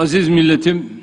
Aziz milletim,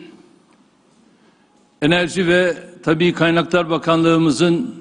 Enerji ve Tabii Kaynaklar Bakanlığımızın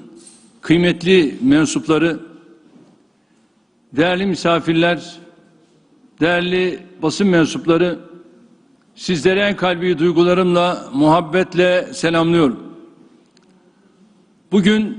kıymetli mensupları, değerli misafirler, değerli basın mensupları, sizlere en kalbi duygularımla, muhabbetle selamlıyorum. Bugün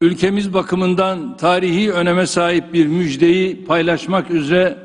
ülkemiz bakımından tarihi öneme sahip bir müjdeyi paylaşmak üzere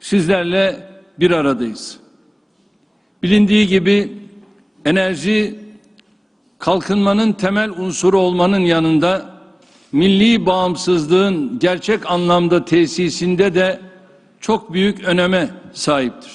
sizlerle bir aradayız. Bilindiği gibi enerji kalkınmanın temel unsuru olmanın yanında milli bağımsızlığın gerçek anlamda tesisinde de çok büyük öneme sahiptir.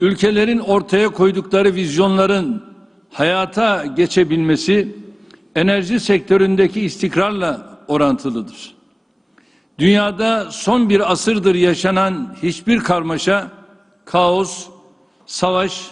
Ülkelerin ortaya koydukları vizyonların hayata geçebilmesi enerji sektöründeki istikrarla orantılıdır. Dünyada son bir asırdır yaşanan hiçbir karmaşa, kaos, savaş,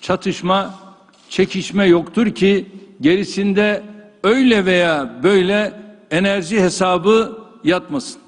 çatışma, çekişme yoktur ki gerisinde öyle veya böyle enerji hesabı yatmasın.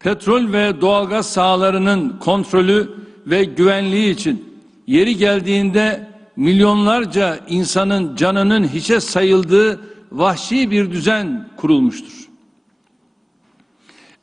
Petrol ve doğalgaz sahalarının kontrolü ve güvenliği için yeri geldiğinde milyonlarca insanın canının hiçe sayıldığı vahşi bir düzen kurulmuştur.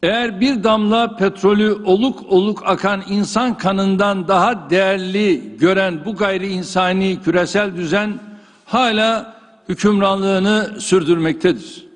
Eğer bir damla petrolü oluk oluk akan insan kanından daha değerli gören bu gayri insani küresel düzen hala hükümranlığını sürdürmektedir.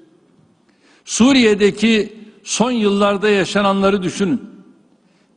Suriye'deki son yıllarda yaşananları düşünün.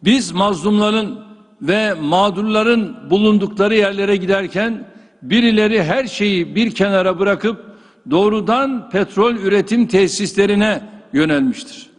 Biz mazlumların ve mağdurların bulundukları yerlere giderken birileri her şeyi bir kenara bırakıp doğrudan petrol üretim tesislerine yönelmiştir.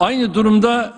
Aynı durumda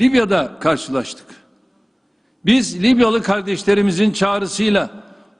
Libya'da karşılaştık. Biz Libyalı kardeşlerimizin çağrısıyla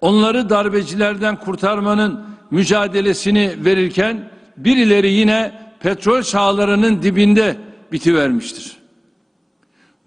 onları darbecilerden kurtarmanın mücadelesini verirken birileri yine petrol sahalarının dibinde bitivermiştir.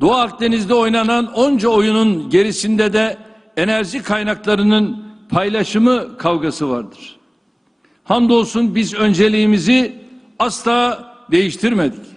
Doğu Akdeniz'de oynanan onca oyunun gerisinde de enerji kaynaklarının paylaşımı kavgası vardır. Hamdolsun biz önceliğimizi asla değiştirmedik.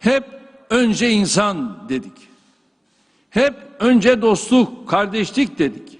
Hep önce insan dedik. Hep önce dostluk, kardeşlik dedik.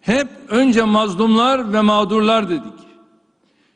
Hep önce mazlumlar ve mağdurlar dedik.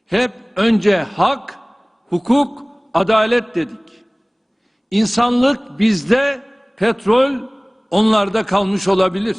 Hep önce hak, hukuk, adalet dedik. İnsanlık bizde, petrol onlarda kalmış olabilir.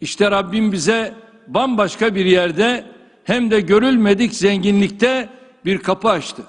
İşte Rabbim bize bambaşka bir yerde hem de görülmedik zenginlikte bir kapı açtı.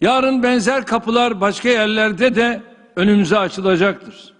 Yarın benzer kapılar başka yerlerde de önümüze açılacaktır.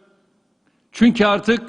Çünkü artık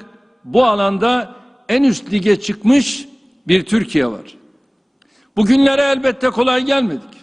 bu alanda en üst lige çıkmış bir Türkiye var. Bugünlere elbette kolay gelmedik.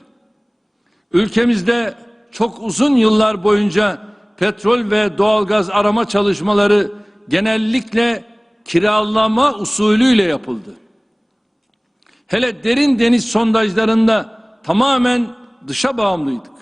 Ülkemizde çok uzun yıllar boyunca petrol ve doğalgaz arama çalışmaları genellikle kiralama usulüyle yapıldı. Hele derin deniz sondajlarında tamamen dışa bağımlıydık.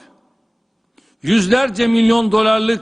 Yüzlerce milyon dolarlık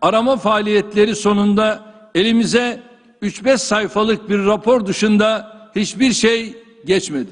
arama faaliyetleri sonunda elimize 3-5 sayfalık bir rapor dışında hiçbir şey geçmedi.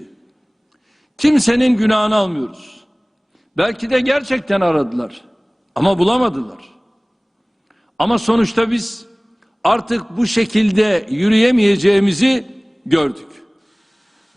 Kimsenin günahını almıyoruz. Belki de gerçekten aradılar ama bulamadılar. Ama sonuçta biz artık bu şekilde yürüyemeyeceğimizi gördük.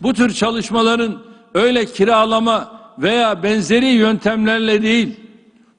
Bu tür çalışmaların öyle kiralama veya benzeri yöntemlerle değil,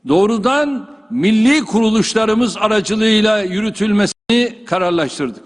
doğrudan milli kuruluşlarımız aracılığıyla yürütülmesini kararlaştırdık.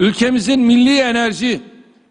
Ülkemizin milli enerji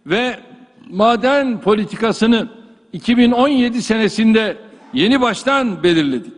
ve maden politikasını 2017 senesinde yeni baştan belirledik.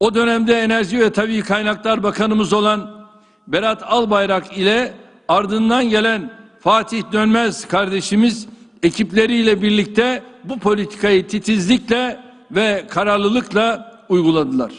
O dönemde Enerji ve Tabii Kaynaklar Bakanımız olan Berat Albayrak ile ardından gelen Fatih Dönmez kardeşimiz ekipleriyle birlikte bu politikayı titizlikle ve kararlılıkla uyguladılar.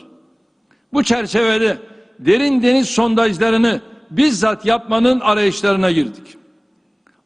Bu çerçevede derin deniz sondajlarını bizzat yapmanın arayışlarına girdik.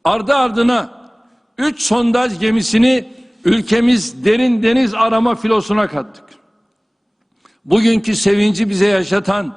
Ardı ardına üç sondaj gemisini ülkemiz derin deniz arama filosuna kattık. Bugünkü sevinci bize yaşatan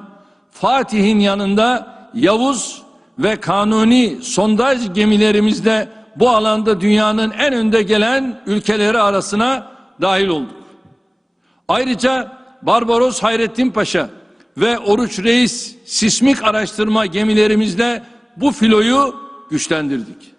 Fatih'in yanında Yavuz ve Kanuni sondaj gemilerimiz de bu alanda dünyanın en önde gelen ülkeleri arasına dahil olduk. Ayrıca Barbaros Hayrettin Paşa ve Oruç Reis sismik araştırma gemilerimizle bu filoyu güçlendirdik.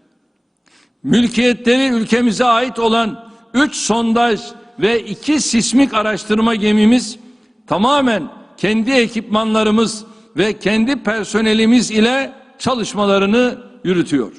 Mülkiyetleri ülkemize ait olan 3 sondaj ve 2 sismik araştırma gemimiz tamamen kendi ekipmanlarımız ve kendi personelimiz ile çalışmalarını yürütüyor.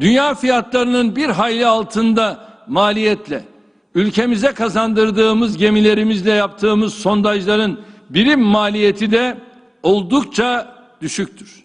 Dünya fiyatlarının bir hayli altında maliyetle ülkemize kazandırdığımız gemilerimizle yaptığımız sondajların birim maliyeti de oldukça düşüktür.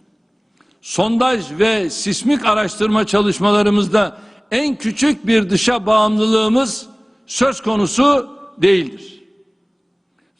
Sondaj ve sismik araştırma çalışmalarımızda en küçük bir dışa bağımlılığımız söz konusu değildir.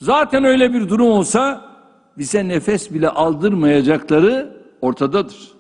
Zaten öyle bir durum olsa bize nefes bile aldırmayacakları ortadadır.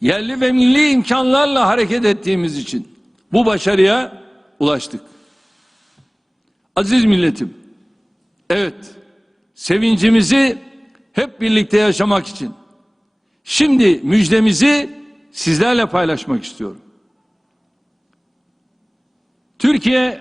Yerli ve milli imkanlarla hareket ettiğimiz için bu başarıya ulaştık. Aziz milletim, evet sevincimizi hep birlikte yaşamak için şimdi müjdemizi sizlerle paylaşmak istiyorum. Türkiye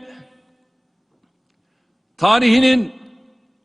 tarihinin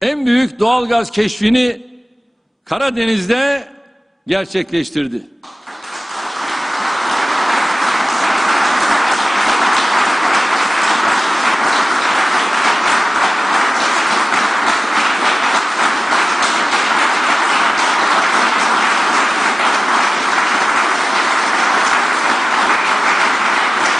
en büyük doğalgaz keşfini Karadeniz'de gerçekleştirdi.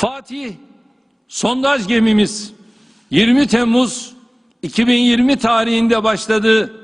Fatih sondaj gemimiz 20 Temmuz 2020 tarihinde başladı.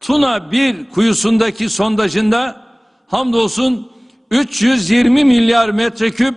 Tuna 1 kuyusundaki sondajında hamdolsun 320 milyar metreküp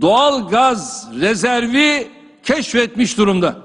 doğal gaz rezervi keşfetmiş durumda.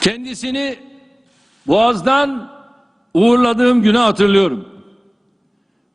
Kendisini Boğaz'dan uğurladığım günü hatırlıyorum.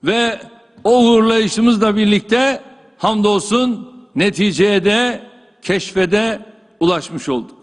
Ve o uğurlayışımızla birlikte hamdolsun neticeye de keşfede ulaşmış olduk.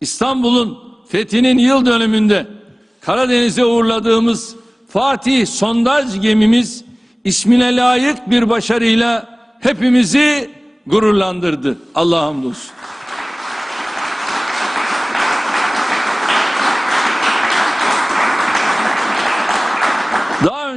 İstanbul'un fethinin yıl dönümünde Karadeniz'e uğurladığımız Fatih sondaj gemimiz ismine layık bir başarıyla hepimizi gururlandırdı. Allah hamdolsun.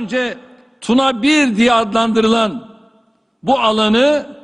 Önce Tuna 1 diye adlandırılan bu alanı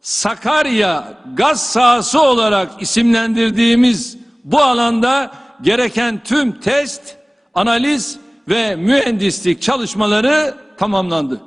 Sakarya gaz sahası olarak isimlendirdiğimiz bu alanda gereken tüm test, analiz ve mühendislik çalışmaları tamamlandı.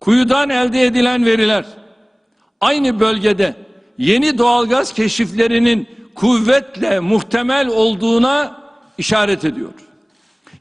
Kuyudan elde edilen veriler aynı bölgede yeni doğalgaz keşiflerinin kuvvetle muhtemel olduğuna işaret ediyor.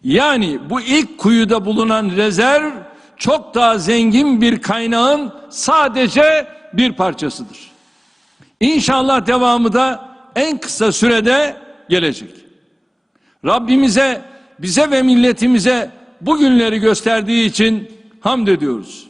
Yani bu ilk kuyuda bulunan rezerv çok daha zengin bir kaynağın sadece bir parçasıdır. İnşallah devamı da en kısa sürede gelecek. Rabbimize, bize ve milletimize bu günleri gösterdiği için hamd ediyoruz.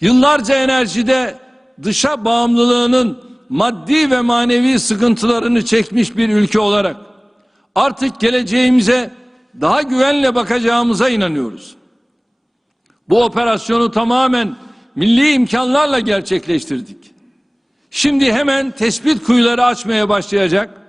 Yıllarca enerjide dışa bağımlılığının maddi ve manevi sıkıntılarını çekmiş bir ülke olarak artık geleceğimize daha güvenle bakacağımıza inanıyoruz. Bu operasyonu tamamen milli imkanlarla gerçekleştirdik. Şimdi hemen tespit kuyuları açmaya başlayacak.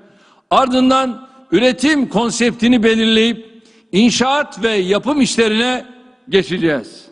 Ardından üretim konseptini belirleyip inşaat ve yapım işlerine geçeceğiz.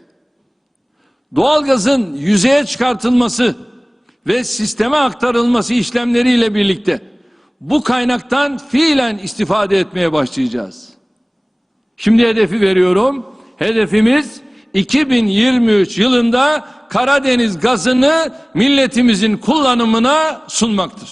Doğalgazın yüzeye çıkartılması ve sisteme aktarılması işlemleriyle birlikte bu kaynaktan fiilen istifade etmeye başlayacağız. Şimdi hedefi veriyorum. Hedefimiz 2023 yılında Karadeniz gazını milletimizin kullanımına sunmaktır.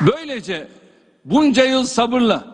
Böylece bunca yıl sabırla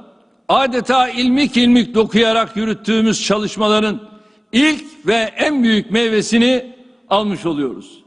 adeta ilmik ilmik dokuyarak yürüttüğümüz çalışmaların ilk ve en büyük meyvesini almış oluyoruz.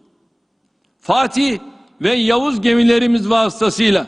Fatih ve Yavuz gemilerimiz vasıtasıyla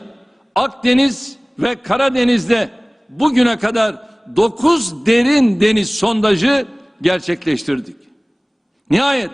Akdeniz ve Karadeniz'de bugüne kadar 9 derin deniz sondajı gerçekleştirdik. Nihayet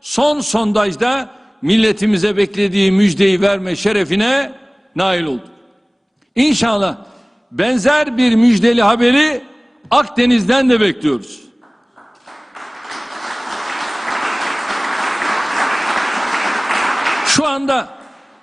son sondajda milletimize beklediği müjdeyi verme şerefine nail olduk. İnşallah benzer bir müjdeli haberi Akdeniz'den de bekliyoruz. Şu anda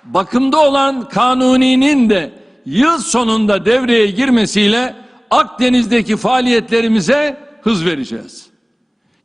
bakımda olan Kanuni'nin de yıl sonunda devreye girmesiyle Akdeniz'deki faaliyetlerimize hız vereceğiz.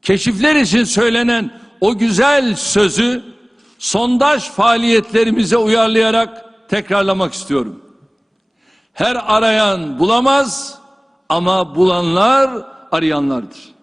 Keşifler için söylenen o güzel sözü sondaj faaliyetlerimize uyarlayarak tekrarlamak istiyorum. Her arayan bulamaz ama bulanlar arayanlardır.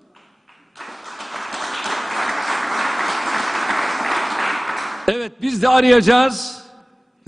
Evet biz de arayacağız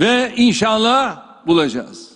ve inşallah bulacağız.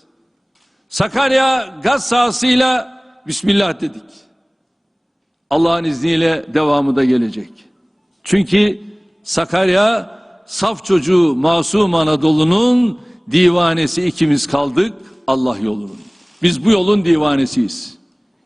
Sakarya gaz sahasıyla Bismillah dedik. Allah'ın izniyle devamı da gelecek. Çünkü Sakarya saf çocuğu masum Anadolu'nun divanesi ikimiz kaldık Allah yolunun. Biz bu yolun divanesiyiz.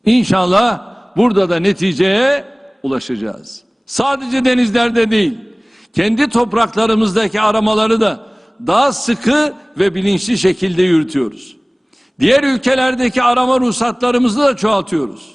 İnşallah burada da neticeye ulaşacağız. Sadece denizlerde değil, kendi topraklarımızdaki aramaları da daha sıkı ve bilinçli şekilde yürütüyoruz. Diğer ülkelerdeki arama ruhsatlarımızı da çoğaltıyoruz.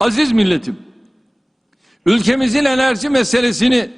Aziz milletim, ülkemizin enerji meselesini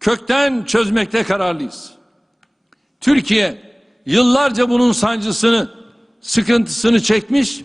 kökten çözmekte kararlıyız. Türkiye yıllarca bunun sancısını, sıkıntısını çekmiş,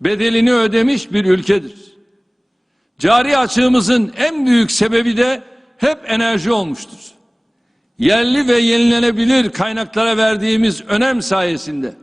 bedelini ödemiş bir ülkedir. Cari açığımızın en büyük sebebi de hep enerji olmuştur. Yerli ve yenilenebilir kaynaklara verdiğimiz önem sayesinde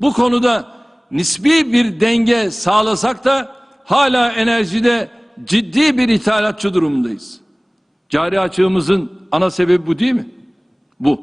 bu konuda nisbi bir denge sağlasak da hala enerjide ciddi bir ithalatçı durumundayız. Cari açığımızın ana sebebi bu değil mi? Bu.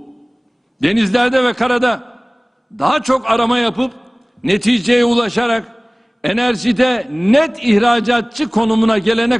Denizlerde ve karada daha çok arama yapıp neticeye ulaşarak enerjide net ihracatçı konumuna gelene